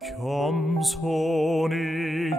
겸손히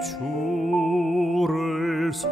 주를 섬길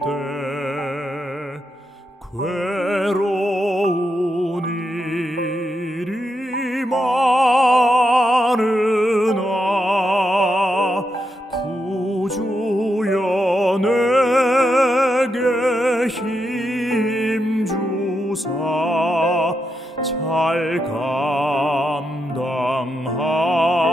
때 괴로운 일이 많으나 구주여 내게 힘 주사 잘감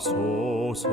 하소서.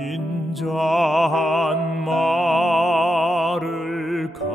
인자한 말을 가지고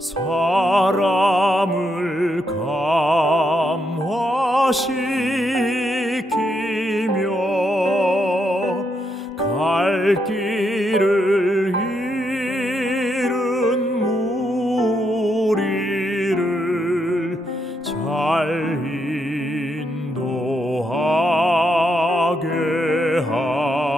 사람을 감화시키며 갈길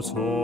소서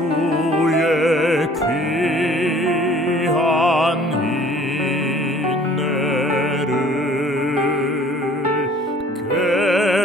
주의 귀한 인내를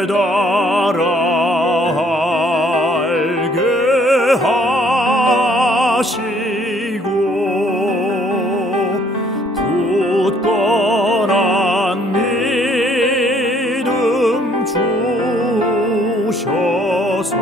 깨달아 알게 하시고 굳건한 믿음 주셔서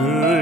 늘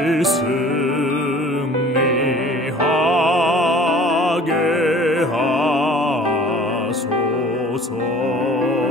하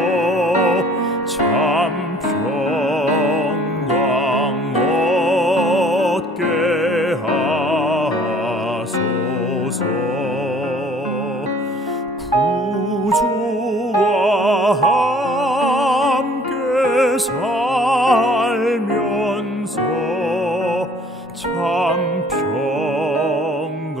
참 평강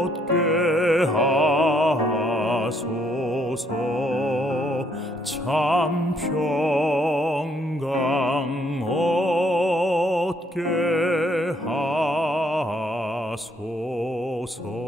얻게 하소서. 참 평강 얻게 하소서